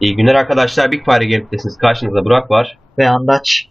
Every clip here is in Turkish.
İyi günler arkadaşlar. Big Fire Game'desiniz. Karşınızda Burak var. ve Andaç.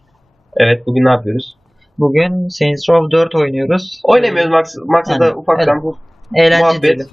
Evet bugün ne yapıyoruz? Bugün Saints Row 4 oynuyoruz. Oynamıyoruz Max, maksada Aynen, ufaktan evet. bu Eğlence muhabbet. diyelim.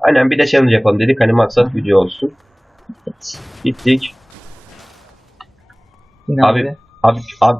Aynen bir de challenge yapalım dedik. Hani maksat video olsun. Evet. Gittik. Yine Abi, abi. Abi abi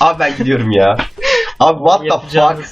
abi ben gidiyorum ya. Abi what the fuck?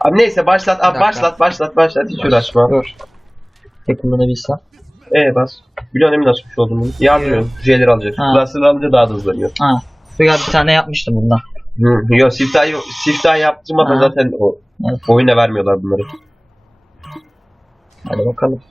Abi neyse başlat. Abi başlat başlat başlat. Hiç uğraşma. Dur. Ne kullanabilsem. Ee bas. Biliyorsun emin nasıl bir şey olduğunu. Yardım. Şeyleri alacak. Ha. Klasları alınca daha da hızlanıyor. Ha. Ya bir tane yapmıştım bundan. Hı. Yok siftah, siftah yaptırmadan Ha. zaten o Evet. oyuna vermiyorlar bunları. Hadi bakalım.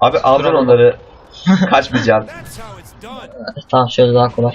Abi aldın Bravo. onları. Kaçmayacaksın. That's how it's done. Tamam şöyle daha kolay.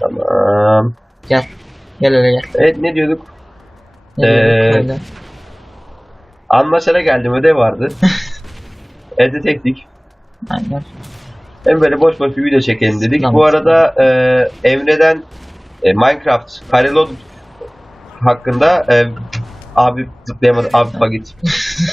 Tamam. Gel. Gel öyle gel. Evet ne diyorduk? Ne Ee, diyorduk öyle? Anlaşara geldim ödev vardı. Evde teknik. Aynen. Hem böyle boş boş bir video çekelim dedik. Tamam. Bu arada e, Emre'den e, Minecraft Karelod hakkında e, abi zıplayamadı. Abi bak git.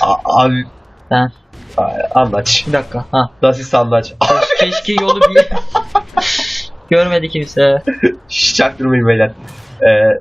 A- abi Ben. a- anlaç. Bir dakika. Ha. Dasis anlaç. Keşke yolu bir... Görmedi kimse. Şşş çaktırmayın beyler. E,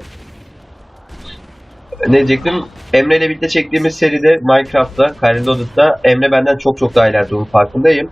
ne diyecektim? Emre ile birlikte çektiğimiz seride Minecraft'ta, Karelod'da Emre benden çok çok daha ileride onun farkındayım.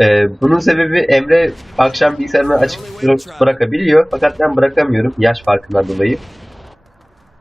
Ee, bunun sebebi Emre akşam bilgisayarını açık bıra- bırakabiliyor fakat ben bırakamıyorum yaş farkından dolayı.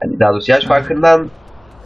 Hani daha doğrusu yaş farkından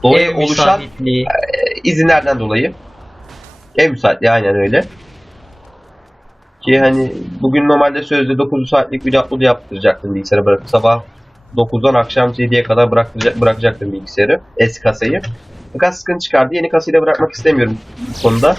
dolayı Ev oluşan müsaitliği. izinlerden dolayı. Ev müsaitliği aynen öyle. Ki hani bugün normalde sözde 9 saatlik bir upload yaptıracaktım bilgisayara bırakıp sabah 9'dan akşam 7'ye kadar bıraktıracak, bırakacaktım bilgisayarı. Eski kasayı. Fakat sıkıntı çıkardı. Yeni kasayı da bırakmak istemiyorum bu konuda.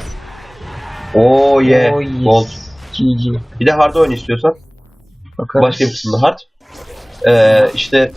Oo yeah. Oh, yes. Gold. GG. Bir de hard oyun istiyorsan. Bakarız. Başka bir kısmında hard. Ee, işte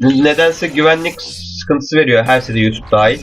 nedense güvenlik sıkıntısı veriyor her sene YouTube dahil.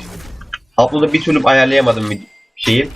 Upload'u bir türlü ayarlayamadım bir şeyi.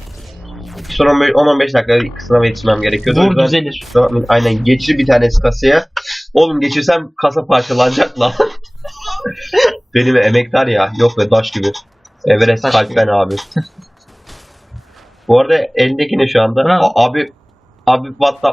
Son 10-15 dakika sınava yetişmem gerekiyordu. Vur düzelir. Aynen geçir bir tanesi kasaya. Oğlum geçirsem kasa parçalanacak lan. Benim emektar ya. Yok be taş gibi. Everest Taş Kalpen abi. Bu arada elindeki ne şu anda? Bravo. A- abi abi what the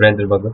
Render bug'ı.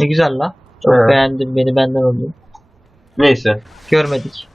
Ne güzel la. Çok He. beğendim beni benden alıyor. Neyse. Görmedik.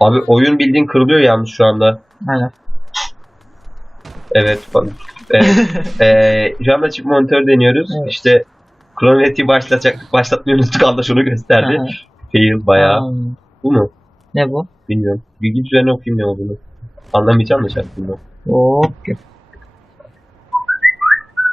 Abi oyun bildiğin kırılıyor yalnız şu anda. Aynen. Evet. bak. Evet. Eee, şu anda monitör deniyoruz. Evet. İşte kronometreyi başlatacak, başlatmayı unuttuk anda şunu gösterdi. Fail bayağı. Bu mu? Ne bu? Bilmiyorum. Bilgi üzerine okuyayım ne olduğunu. Anlamayacağım da şarkıyı. Hop.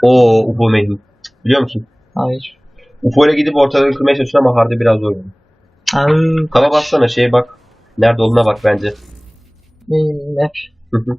Oo UFO mehim. Biliyor musun? Hayır. UFO ile gidip ortalığı kırmaya çalışıyorum ama harda biraz zor. Kaba bassana şeye bak. Nerede olduğuna bak bence. hı.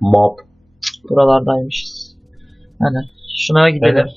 Map. Buralardaymışız. Aynen. Şuna gidelim. Evet.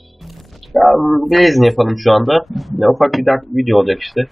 Ya, Blazing yapalım şu anda. Ya, ufak bir dakika video olacak işte.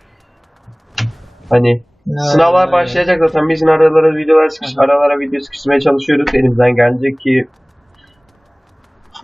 Hani Sınavlar başlayacak zaten. Biz aralara videolar sıkış, hı. aralara video sıkıştırmaya çalışıyoruz. Elimizden gelecek ki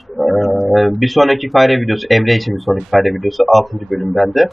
eee, bir sonraki kare videosu, Emre için bir sonraki kare videosu 6. bölümden de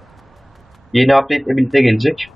yeni update ile birlikte gelecek.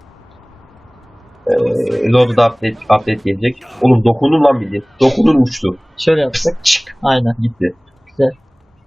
Eee Loaded update, update gelecek. Oğlum dokundum lan bildiğin. Dokundun uçtu. Şöyle yapsak. Çık. Aynen. Gitti.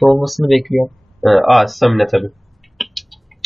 Dolmasını bekliyorum. Ee, aa stamina tabi.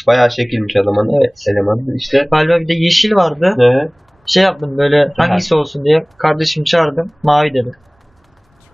Bayağı şekilmiş adamın Evet. elemanı. İşte Galiba bir de yeşil vardı. ne? Şey yaptım böyle hangisi olsun diye kardeşim çağırdım. Mavi dedi.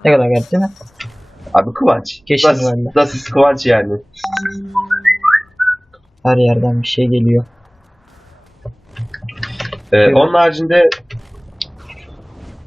Ne kadar geldi değil mi? Abi Kıvanç. Keşke Nasıl, nasıl Kıvanç yani? Her yerden bir şey geliyor. Ee, Evet. onun haricinde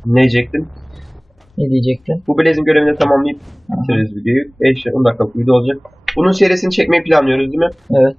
ne diyecektim? Ne diyecektin? Bu Blazing görevini tamamlayıp bitiririz videoyu. 5-10 dakikalık video olacak. Bunun serisini çekmeyi planlıyoruz değil mi? Evet.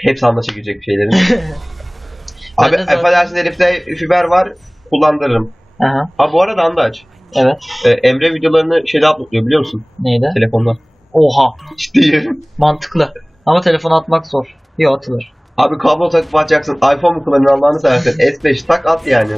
Hepsi anda çekecek bir şeylerin. Abi zaten- affedersin herifte fiber var. Kullandırırım. Aha. Ha bu arada anda aç. Evet. Ee, Emre videolarını şeyde uploadluyor biliyor musun? Neydi? Telefonda. Oha. Ciddiyim. Mantıklı. Ama telefona atmak zor. Yok atılır. Abi kablo takıp atacaksın. iPhone mu kullanıyorsun Allah'ını seversen. S5 tak at yani.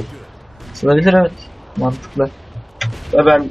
Atılabilir evet. Mantıklı. Ve ben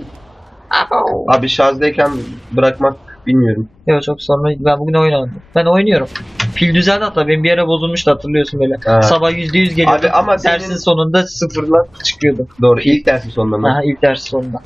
abi şarjdayken bırakmak bilmiyorum. Yok çok sonra ben bugün oynadım. Ben oynuyorum. Pil düzeldi hatta benim bir ara bozulmuştu hatırlıyorsun böyle. Ha. Sabah %100 geliyordu. Abi ama dersin senin- sonunda sıfırla çıkıyordu. Doğru ilk dersin sonunda mı? Aha, ilk ders sonunda.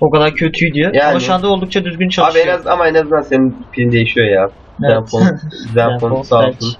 O kadar kötüydü. Yani- Ama şu anda oldukça düzgün Abi çalışıyor. en az ama en azından senin pilin değişiyor ya. Evet. Zenfone, Zenfone sağ olsun.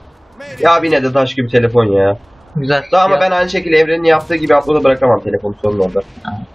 Ya abi yine de taş gibi telefon ya. Güzel. Daha ama Ya, ben aynı şekilde Evren'in yaptığı gibi upload'a bırakamam telefonu sorun orada.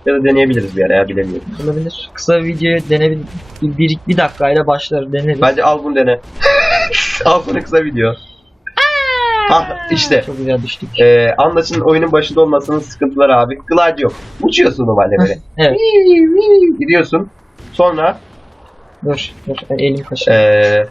Ya da deneyebiliriz bir ara ya bilemiyorum. olabilir. Kısa bir video denebil bir, bir, bir dakikayla başlar deneriz. Bence al bunu dene. al bunu kısa video. ah işte. Çok güzel düştük. Ee, Andaç'ın oyunun başında olmasının sıkıntıları abi. Glide yok. Uçuyorsun normalde böyle. Evet. Gidiyorsun. Sonra Dur. Dur. Elim kaşıdı. ee,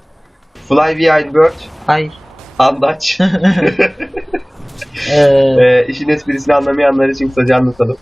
Fly Behind Bird, Ay. Andaç. Ee, ee, işin esprisini anlamayanlar için kısaca anlatalım.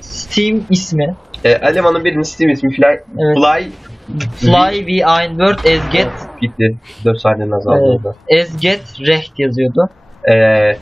Steam ismi. Ee, elemanın birinin Steam ismi Fly, Evet. Fly Fly behind bird as get gitti. 4 saniyenin azaldı orada. as get recht yazıyordu. Ee,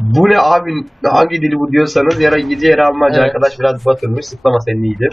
bu ne abi hangi dili bu diyorsanız yara İngilizce yara Almanca Evet. arkadaş biraz batırmış sıklama senin iyiydi.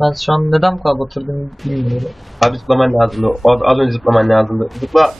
Ben şu an neden bu kadar batırdım bilmiyorum. Abi zıplaman lazımdı. O- Az önce zıplaman lazımdı. Zıpla.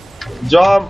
Cam.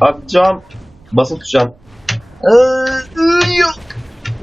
Abi cam. Basın tutacaksın.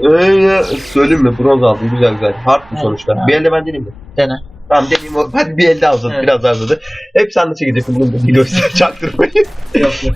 Öyle söyleyeyim mi? Bronz aldım. Güzel güzel. Hard Evet. sonuçta. Evet. Bir elde ben deneyim mi? Dene. Tamam deneyim. o- Hadi bir elde aldım. Evet. Biraz uzadı. Hep sen de çekeceksin bunu. Biliyorsun. Çaktırmayın. Yok yok.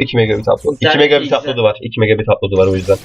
2 megabit upload. 2 Güzel, megabit güzel. upload'u var. 2 megabit upload'u var o yüzden.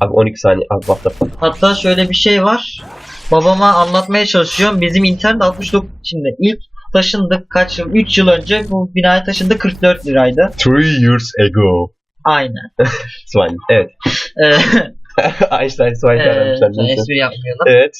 Abi 12 saniye. Abi bak bak. Hatta şöyle bir şey var. Babama anlatmaya çalışıyorum. Bizim internet 69 şimdi ilk taşındık kaç yıl? 3 yıl önce bu binaya taşındı 44 liraydı. 3 years ago. Aynen. Swine. Evet. Ee, Einstein e, öğrenmişler. sen neyse. espri yapmıyordum. Evet.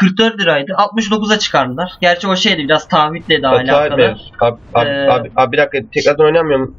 44 liraydı. 69'a çıkardılar. Gerçi o şeydi biraz taahhütle de alakalı. Abi, abi, Ee, abi, abi bir dakika tekrardan oynamıyor mu?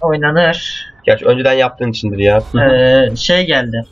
Oynanır. Gerçi önceden yaptığın içindir ya. Ee, şey geldi.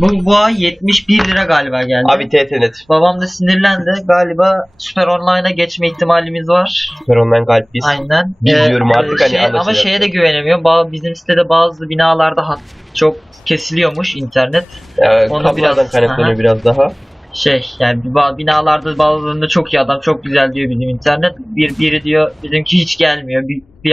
Bu, bu ay 71 lira galiba geldi. abi TTNet. Babam da sinirlendi. Galiba Süper Online'a geçme ihtimalimiz var. Süper Online galip biz. Aynen. Bilmiyorum artık hani şey, Ama anlaşılıyor. şeye de güvenemiyor. Ba- Bizim sitede bazı binalarda hat çok kesiliyormuş internet. Ee, Onu biraz- kaynaklanıyor aha. biraz daha. Şey yani binalarda bazılarında çok iyi adam çok güzel diyor bizim internet. Bir biri diyor bizimki hiç gelmiyor. Bir, bir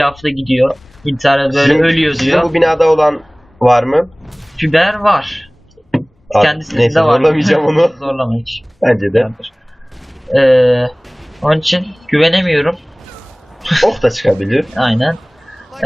hafta gidiyor. İnternet böyle Sizin- ölüyor Sizin diyor. bu binada olan var mı? Fiber var. Kendisinde neyse var. zorlamayacağım onu. Zorlama hiç. Bence de. Ee, onun için güvenemiyorum. Ok da çıkabilir. Aynen.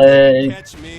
Ee,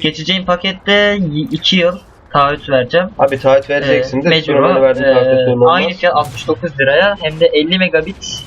geçeceğim pakette 2 yıl taahhüt vereceğim. Abi taahhüt vereceksin Ee, de mecbur verdiğin Ee, taahhütte aynı fiyat 69 liraya hem de 50 megabit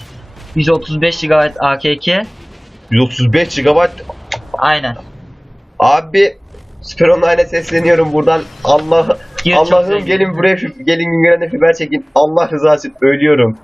135 GB AKK. 135 GB. Aynen. Abi Süper Online'e sesleniyorum buradan. Allah Allah'ım gelin buraya fi- gelin Güngören'e fiber çekin. Allah rızası için ölüyorum.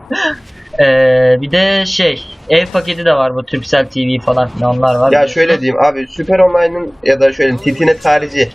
Ee, bir de şey ev paketi de var bu Turkcell TV falan onlar var. Ya şöyle diyeyim abi Süper Online'ın ya da şöyle TTNet harici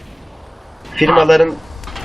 firmaların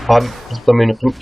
abi zıplamayı unuttum.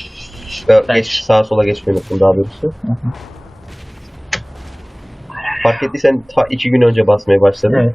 Geç sağa sola geçmeyi unuttum daha doğrusu. Fark ettiysen ta iki gün önce basmaya başladım. Evet.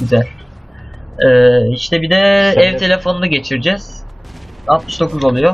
Güzel. Ee, işte bir de Sen ev de- telefonunu geçireceğiz. 69 oluyor.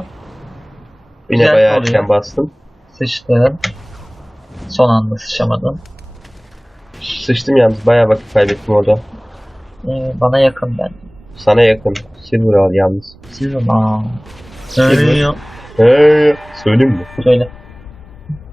Yine güzel bayağı oluyor. erken bastım. Sıçtın. Son anda sıçamadın. Sıçtım yalnız bayağı vakit kaybettim orada. Ee, bana yakın ben. Sana yakın. Silver al yalnız. Siz Aa. Silver. Hey, söyleyeyim mi? Söyle.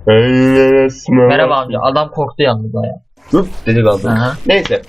Hey. Merhaba amca. Adam korktu yalnız baya. Hıp dedi kaldım. Aha. Neyse.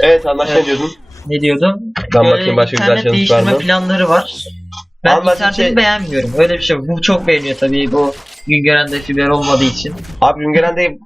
Evet anlaş Evet. diyordun? Ne diyordum? Ben Böyle bakayım başka güzel internet şeyler var değiştirme mı? planları var. Ben interneti şey- beğenmiyorum. Öyle bir şey. Bu çok beğeniyor tabii bu Güngören'de fiber olmadığı için. Abi Güngören'de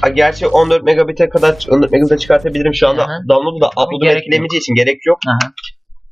Ha, gerçi 14 megabit'e kadar 14 megabit'e çıkartabilirim şu anda. Aha. Download'u da upload'u gerek etkilemeyeceği için gerek yok. Aha.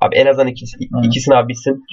Abi en azından ikisi, Hı. ikisini abi bitsin.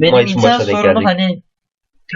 Benim Mayıs'ın internet başına denk sorunum geldik. hani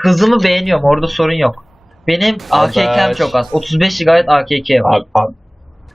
hızımı beğeniyorum. Orada sorun yok. Benim AKK'm Arkadaş. çok az. 35 GB AKK var. Abi, abi.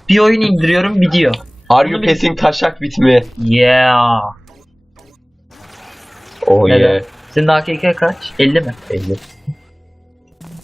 Bir oyun indiriyorum gidiyor. Are you passing taşak mi? Yeah. Oh yeah. Senin AKK kaç? 50 mi? 50.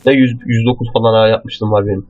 Ne 100, 109 falan ha yapmıştım var benim.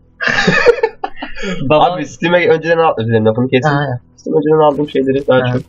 Baba... Abi Steam'e önceden al, dilerim lafını kesin. Ha, Steam önceden aldığım şeyleri daha Ha. çok.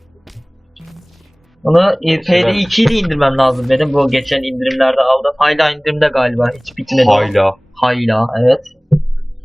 Onu e, Neyse, ben- PD2'yi de indirmem lazım benim. Bu geçen indirimlerde aldım. Hala indirimde galiba. Hiç bitmedi. o. Hala. Hala evet.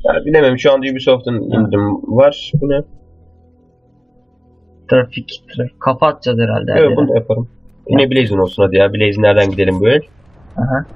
Ya bilemem şu anda Ubisoft'un indirim var. Bu ne? Trafik, trafik. Kafa atacağız herhalde. her Evet bunu da yaparım. Yine Blazing olsun hadi ya. Blazing nereden gidelim böyle? Aha.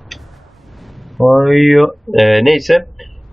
Oy. Ee, neyse.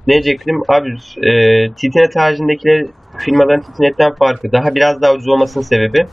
Ne diyecektim? Abi e, Titinet haricindekiler firmadan Titinet'ten farkı. Daha biraz daha ucuz olmasının sebebi.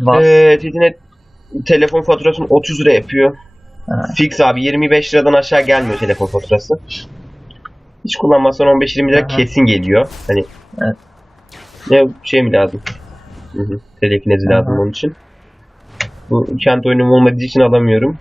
Vas. Ee, Titinet telefon faturasını 30 lira yapıyor. Ha. Fix abi 25 liradan aşağı gelmiyor telefon faturası. Hiç kullanmazsan 15-20 lira Aha. kesin geliyor. Hani Evet. Ne şey mi lazım? Hı hı. Telekinezi Aha. lazım onun için. Bu kent oyunum olmadığı için alamıyorum.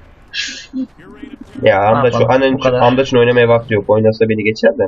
Ya anda şu an kadar. anda için oynamaya vakti yok. Oynasa beni geçer de.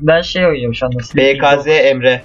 Ben şey oynuyorum şu anda. BKZ Emre.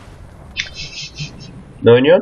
Ne oynuyor?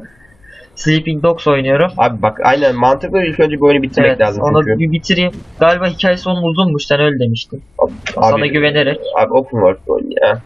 Sleeping Dogs oynuyorum. Abi bak aynen mantıklı ilk önce bir oyunu bitirmek Evet, lazım onu çünkü. bir bitireyim. Galiba hikayesi onun uzunmuş, sen öyle demiştin. Abi, Sana güvenerek. Abi open world oyun ya.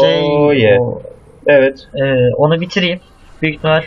Şey, Oh yeah. o- Evet. e, onu bitireyim. Büyük ihtimal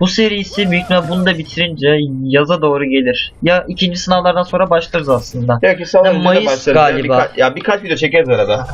bu serisi büyük ihtimal bunu da bitirince yaza doğru gelir. Ya ikinci sınavlardan sonra başlarız aslında. Ya ki Ya de Mayıs başlarız. Ya, galiba. birka- ya birkaç video çekeriz arada.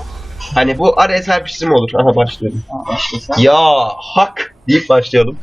Hani bu araya serpiştirme olur. Aha başlıyorum. Başlasam. Ya hak deyip başlayalım.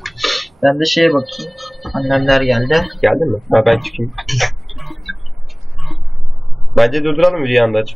Ben de şeye bakayım. Annemler geldi. Geldin mi? Ha ben çıkayım. Bence durduralım videoyu anda aç.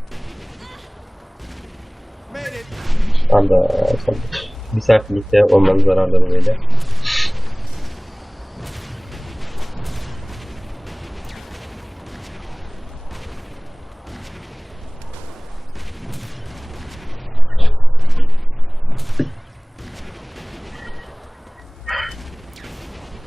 Anda sen bir saat birlikte olmanın zararları böyle.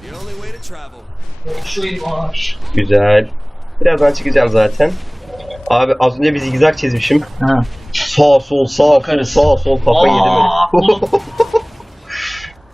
The only way to travel. Güzel. Birazdan çıkacağım zaten. Abi az önce bir zigzag çizmişim. Ha. Sağ sol sağ sol sağ sol kafayı yedim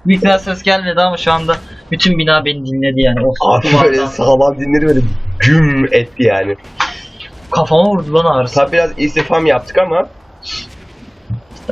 İhtimal ses gelmedi ama şu anda bütün bina beni dinledi yani. O Abi böyle duvardan. sağlam dinleri böyle güm etti yani. Kafama vurdu lan ağrısı. Tabi biraz istifam yaptık ama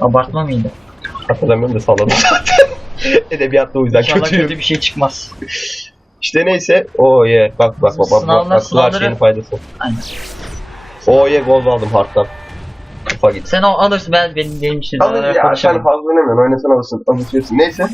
Abartma mıydı? hatırlamıyorum da salladım zaten. Edebiyatta o yüzden İnşallah kötüyüm. kötü bir şey çıkmaz. İşte neyse. O ye bak bak bak bak bak Sınavlar- bak her sınavları- şeyin faydası. Aynen. O ye gol aldım hardtan. Kafa git. Sen o alırsın ben benim benim için. Beraber ya sen fazla oynamıyorsun oynasan alırsın alışıyorsun. Neyse.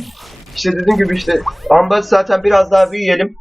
İşte dediğim gibi işte anda zaten biraz daha büyüyelim.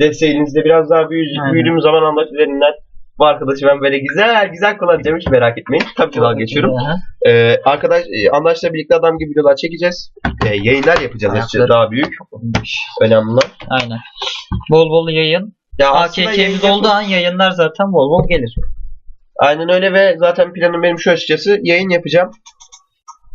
Desteğinizde biraz daha büyü, Aynen. büyüdüğümüz zaman anda üzerinden bu arkadaşı ben böyle güzel güzel kullanacağım hiç merak etmeyin. Tabii ki dalga geçiyorum. Ee, arkadaş, e, Andaş'la birlikte adam gibi videolar çekeceğiz. Ee, yayınlar yapacağız açıkçası daha büyük. Önemli. Aynen. Bol bol yayın. Ya AKK'miz olduğu an yayınlar zaten bol bol gelir. Aynen öyle ve zaten planım benim şu açıkçası yayın yapacağım.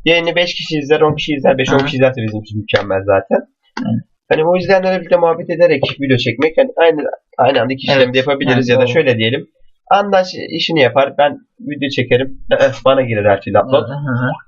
Yayını 5 kişi izler, 10 kişi izler, 5-10 Hı. kişi izlerse bizim için mükemmel zaten. Hı. Hani o izleyenlerle birlikte muhabbet ederek video çekmek hani aynı aynı anda iki Evet. işlemi de yapabiliriz Evet, ya da doğru. şöyle diyelim. Andaş işini yapar, ben video çekerim. Bana girer her türlü upload.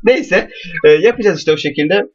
Neyse e, yapacağız işte o şekilde.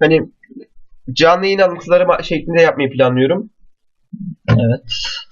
Hani canlı yayın alıntıları ma- şeklinde yapmayı planlıyorum. Evet.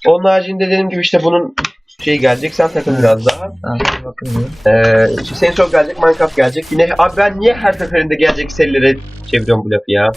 Onun haricinde dediğim gibi işte bunun şey gelecek. Sen takıl biraz daha. Bir bakayım. Ee, işte Saints Row gelecek, Minecraft gelecek. Yine abi ben niye her seferinde gelecek serilere çeviriyorum bu lafı ya?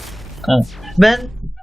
Ben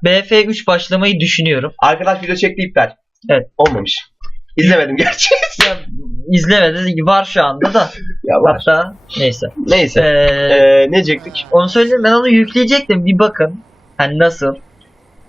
BF3 başlamayı düşünüyorum. Arkadaş video çekti iptal. Evet. Olmamış. İzlemedim gerçi. Ya izlemedi var şu anda da. ya var. Hatta neyse. Neyse. Ee, Ee, ne diyecektik? onu söyleyeyim ben onu yükleyecektim bir bakın. Hani nasıl?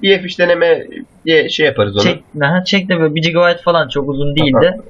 Bir F3 deneme diye şey yaparız onu. Çek, aha, çek de böyle 1 GB falan çok uzun değildi.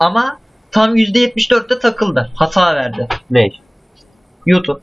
Ama tam %74'te takıldı. Hata verdi. Ne? YouTube.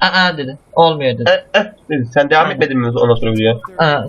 Aa dedi. Olmuyor dedi. Eh, eh, dedi. Sen devam Aynen. etmedin mi ondan sonra videoya? Aa,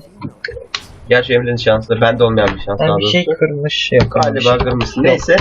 Gerçi Emre'nin şansı. Bende olmayan bir şans. ben daha bir şey doğrusu. kırmış. Yok, kırmamış. Galiba kırmışsın. Neyse.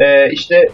Ee, işte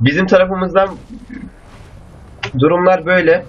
bizim tarafımızdan durumlar böyle.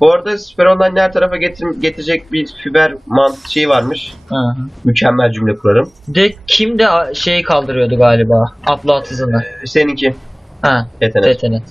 Bu arada Süper Online her tarafa getir, getirecek bir fiber mant şey varmış. Aha. Mükemmel cümle kurarım. De kim de a- şeyi kaldırıyordu galiba. Upload hızını. Seninki Ha, yetenek. Tetenet.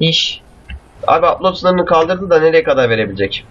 İş. Abi upload sınırını kaldırdı da nereye kadar verebilecek?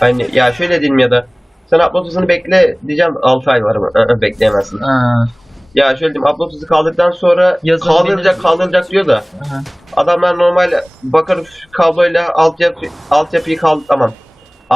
Hani ya şöyle diyeyim ya da sen upload hızını bekle diyeceğim 6 ay var ama ı-ı, bekleyemezsin. Aa, Ya şöyle diyeyim upload hızı kaldırdıktan sonra Yazın kaldıracak benim- kaldıracak diyor da aha. adamlar normal bakar kabloyla altyapı altyapıyı kaldır tamam.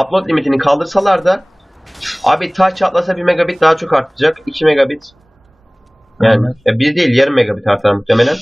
Upload limitini kaldırsalar da abi taş çatlasa 1 megabit daha çok artacak. 2 megabit Yani Aynen. e, bir değil yarım megabit artar muhtemelen.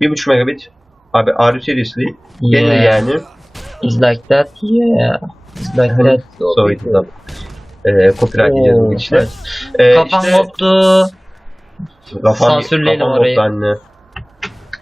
Bir buçuk megabit. Abi Aru seriously. Yeah. yani. Is like that. Yeah. Is like that. So it is not. E, copyright yiyeceğiz bu Oo, işte. evet. E, Kafam işte- koptu. Kafam, Sansürleyelim kafam orayı. anne.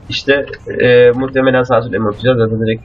İşte e, muhtemelen sansürleme yapacağız. Zaten direkt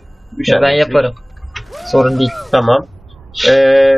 Ya ben yaparım. Sorun değil. Tamam. E,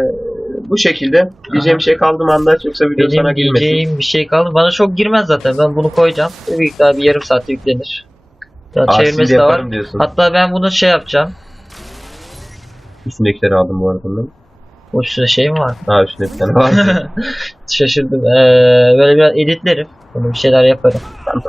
bu şekilde diyeceğim bir şey kaldı mı anlaç yoksa video sana Benim girmesin. diyeceğim bir şey kaldı. Bana çok girmez zaten. Ben bunu koyacağım. Büyük daha bir yarım saatte yüklenir. Ya Aa, çevirmesi de var. yaparım diyorsun. Hatta ben bunu şey yapacağım. Üstündekileri aldım bu arada. ben. Şurada şey mi var? Ha üstünde bir tane var. Şaşırdım. Ee, böyle biraz editlerim. Böyle bir şeyler yaparım.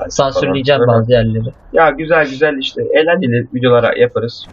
Sansürleyeceğim Falan. bazı yerleri. Ya güzel güzel işte eğlenceli videolar yaparız.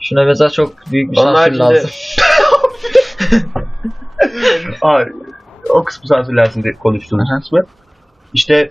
Şuna mesela çok büyük bir Onun sansür haricinde- lazım. Aa, o kısmı sansürlersin de konuştuğumuz kısmı. İşte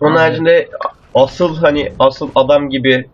onun haricinde asıl hani asıl adam gibi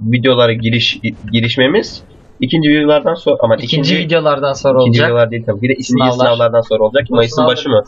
videolara giriş girişmemiz ikinci videolardan sonra ama İkinci, videolardan sonra ikinci olacak. videolar değil tabii. Bir de ikinci Sınavlar. sınavlardan sonra olacak. Mayıs'ın başı mı?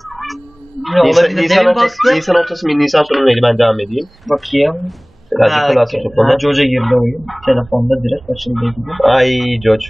Bilmiyorum, Nisan, olabilir. Nisan, Demin ortası, baktım. Nisan ortası mı? Nisan sonu muydu? Ben devam edeyim. Bakayım. Birazcık Ha, kulağı toplama. ha, George'a girdi oyun. Telefonda direkt açıldı gibi. Ay George.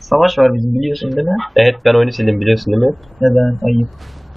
Savaş var bizim biliyorsun değil mi? Evet ben oyunu sildim biliyorsun değil mi? Neden? Ayıp.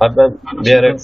Abi ben bir ara.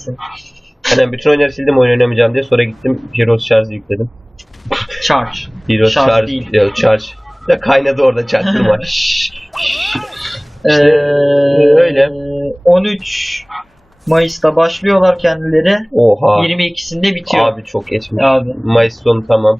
Hani bütün oyunları sildim oyun oynamayacağım diye sonra gittim Heroes Charge'ı yükledim. Charge. Heroes Charge Charge, değil. Charge. Ya kaynadı orada çaktırma. Ee, öyle. 13 Mayıs'ta başlıyorlar kendileri. Oha. 22'sinde bitiyor. Abi çok geçmiş. Abi. Mayıs sonu tamam.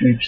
Büyük.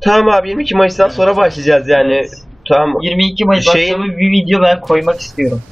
Tamam abi 22 Mayıs'tan sonra başlayacağız yani. Tamam 22 Mayıs akşamı bir video ben koymak istiyorum.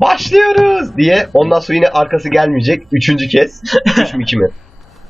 başlıyoruz diye. Ondan sonra yine arkası gelmeyecek. Üçüncü kez. Üç mü iki mi?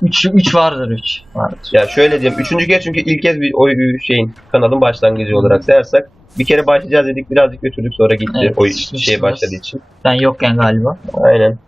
3 3 vardır 3. Vardır. Ya şöyle diyeyim. Üçüncü kez çünkü ilk kez bir o şeyin kanalın başlangıcı olarak sayarsak. Bir kere başlayacağız dedik birazcık götürdük sonra gitti Evet, o şeye başladığı için. Ben yokken galiba. Aynen.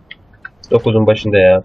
9'un başında ya.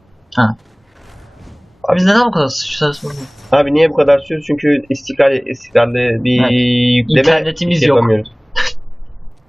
Abi- Biz neden bu kadar sıçrasız Abi niye bu kadar sürüyoruz? Çünkü istikrar, istikrarlı bir Evet. yükleme İnternetimiz şey yok. yapamıyoruz.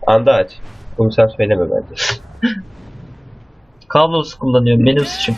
Anda aç. Bunu sen söyleme bence. Kablosuz kullanıyorum. Benim suçum.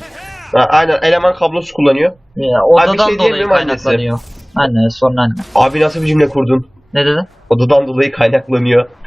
Ha, aynen eleman kablosu kullanıyor. Ya, odadan şey dolayı mi annesi? kaynaklanıyor. Anne sonra anne. Abi nasıl bir cümle kurdun? Ne dedi? Odadan dolayı kaynaklanıyor.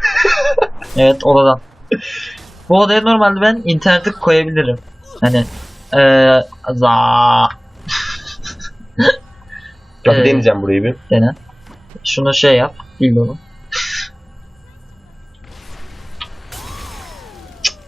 Evet odadan. Bu odaya normalde ben interneti koyabilirim. Hani eee za Bak deneyeceğim burayı bir. dene. Şunu şey yap. Dildonu.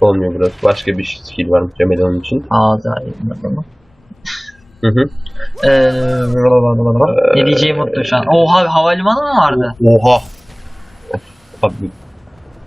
Olmuyor burası. Başka bir skill var muhtemelen onun için. Ağza adamı. Hı hı. Eee ne diyeceğimi unuttum şu an. Oha havalimanı mı vardı? Oha. Abi.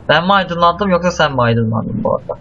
Ben mi aydınlandım yoksa sen mi aydınlandın bu arada?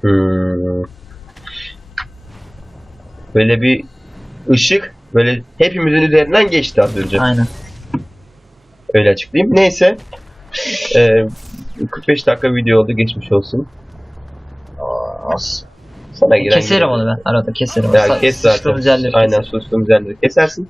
Hmm. Böyle bir ışık böyle hepimizin üzerinden geçti az önce. Aynen. Öyle açıklayayım. Neyse. Ee, 45 dakika video oldu. Geçmiş olsun. As- Sana giren Keserim onu ben arada keserim. Ya Sa- kes zaten. yerleri Aynen sustuğumuz yerleri kesersin.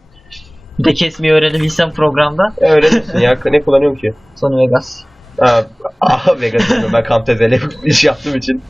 Bir de kesmeyi öğrenebilsem programda. Ya öğrenirsin ya. Ne kullanıyorum ki? Sony Vegas. Aa, aha Vegas oynuyorum. ben Camtasia iş yaptığım için.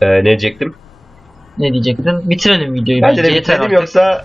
Ee, ne diyecektim? Ne diyecektin? Bitirelim videoyu Bence bence de yeter bitirelim artık. yoksa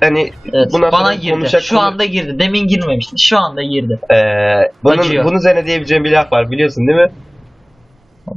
hani Evet, bundan bana sonra girdi. konuşacak Şu konu- anda girdi. Demin girmemişti. Şu anda girdi. ee, bunun, Acıyor. bunun üzerine diyebileceğim bir laf var biliyorsun değil mi?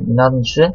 İnanmışsı.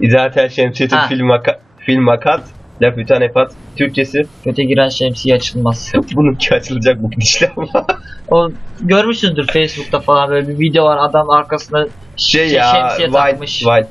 İzatel şemsiyetin Ha. film, maka, film makat, laf üten efat. Türkçesi. Kötü giren şemsiye açılmaz. Bununki açılacak bu gidişle ama. O görmüşsündür Facebook'ta falan böyle bir video var adam arkasında Şey Şey, ya, şemsiye White, takmış. White,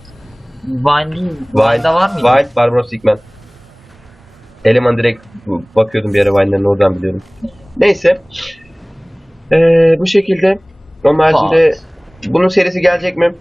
Vine değil. Vine, Vine'da var mıydı? White, Barbaros Hickman. Eleman direkt bu- bakıyordum bir ara Vine'lerini oradan biliyorum. Neyse. Ee, bu şekilde. Onun haricinde bunun serisi gelecek mi?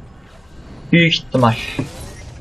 Büyük ihtimal.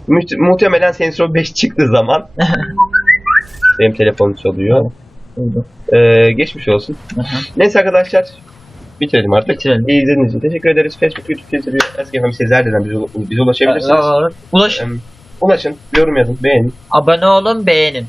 Muht- muhtemelen Saints Row 5 çıktığı zaman. Benim telefonum çalıyor. Ee, geçmiş olsun. Aha. Neyse arkadaşlar. Bitirelim artık. Bitirelim. İyi izlediğiniz için teşekkür ederiz. Facebook, YouTube, Twitter, Eski Efendim Sezer'den bize, bize ulaşabilirsiniz. Ulaş. Em, Ulaşın, yorum yazın, beğenin. Abone olun, beğenin.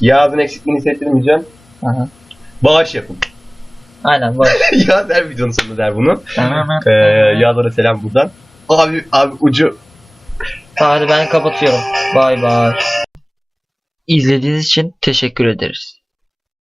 Yağız'ın eksikliğini hissettirmeyeceğim. Aha. Bağış yapın. Aynen var. Yağız her videonun sonunda der bunu. Ee, Yağız'a da selam buradan. Abi, abi ucu Hadi ben kapatıyorum. Bay bay. İzlediğiniz için teşekkür ederiz.